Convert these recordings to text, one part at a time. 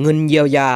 เงินเยียวยา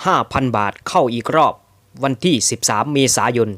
5,000 บาทเข้าอีกรอบ วันที่ 13 เมษายน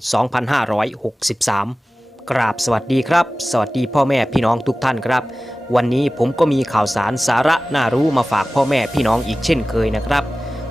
2563 กราบสวัสดีครับ สวัสดีพ่อแม่พี่น้องทุกท่านครับ วันนี้ผมก็มีข่าวสารสาระน่ารู้มาฝากพ่อแม่พี่น้องอีกเช่นเคยนะครับ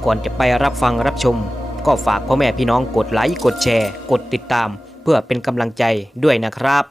ก่อนจะไปรับฟังรับชม ก็ฝากพ่อแม่พี่น้องกดไลค์กดแชร์ กดติดตาม เพื่อเป็นกำลังใจด้วยนะครับ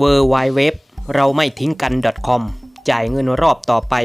w w w เราไม่ทิ้งกัน .com จ่ายเงินรอบต่อไป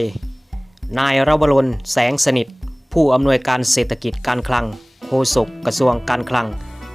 นายรวรนแสงสนิท ผู้อำนวยการเศรษฐกิจการคลังโฆษกกระทรวงการคลัง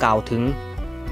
กล่าวถึง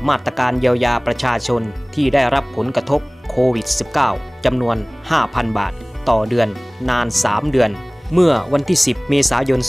มาตรการเยียวยาประชาชนที่ได้รับผลกระทบโควิด -19 จำนวน 5,000 บาท ต่อเดือนนาน 3 เดือน เมื่อวันที่ 10 เมษายน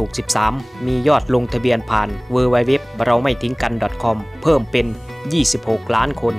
2563 มียอดลงทะเบียนผ่าน w w w เราไม่ทิ้งกัน .com เพิ่มเป็น 26 ล้านคน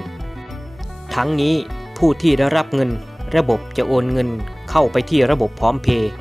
ทั้งนี้ผู้ที่ได้รับเงินระบบจะโอนเงิน เข้าไปที่ระบบพร้อมเพย์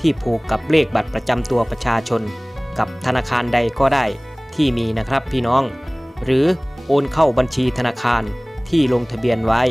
ที่ผูกกับเลขบัตรประจำตัวประชาชน กับธนาคารใดก็ได้ที่มีนะครับพี่น้อง หรือโอนเข้าบัญชีธนาคารที่ลงทะเบียนไว้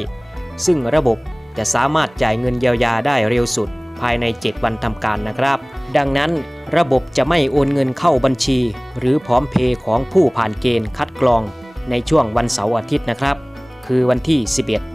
ซึ่งระบบจะสามารถจ่ายเงินเยียวยาได้เร็วสุด ภายใน 7 วันทำการนะครับ ดังนั้นระบบจะไม่โอนเงินเข้าบัญชี หรือพร้อมเพย์ของผู้ผ่านเกณฑ์คัดกรอง ในช่วงวันเสาร์อาทิตย์นะครับ คือวันที่ 11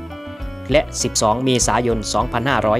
และ 12 เมษายน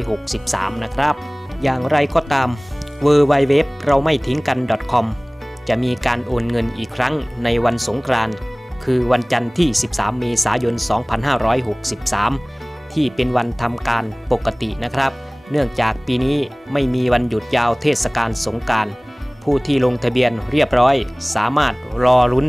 2563 นะครับ อย่างไรก็ตาม w w w เราไม่ทิ้งกัน .com จะมีการโอนเงินอีกครั้งในวันสงกรานต์คือวันจันทร์ที่ 13 เมษายน 2563 ที่เป็นวันทำการปกตินะครับ เนื่องจากปีนี้ไม่มีวันหยุดยาวเทศกาลสงกราร ผู้ที่ลงทะเบียนเรียบร้อย สามารถรอรุ้น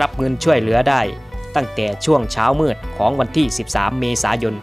รับเงินช่วยเหลือได้ ตั้งแต่ช่วงเช้ามืดของวันที่ 13 เมษายน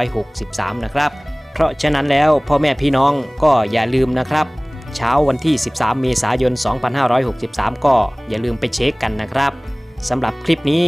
2563 นะครับ เพราะฉะนั้นแล้วพ่อแม่พี่น้องก็อย่าลืมนะครับ เช้าวันที่ 13 เมษายน 2563 ก็อย่าลืมไปเช็คกันนะครับสำหรับคลิปนี้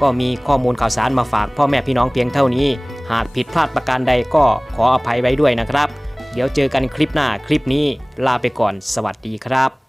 ก็มีข้อมูลข่าวสารมาฝากพ่อแม่พี่น้องเพียงเท่านี้ หากผิดพลาดประการใดก็ขออภัยไว้ด้วยนะครับ เดี๋ยวเจอกันคลิปหน้าคลิปนี้ลาไปก่อน สวัสดีครับ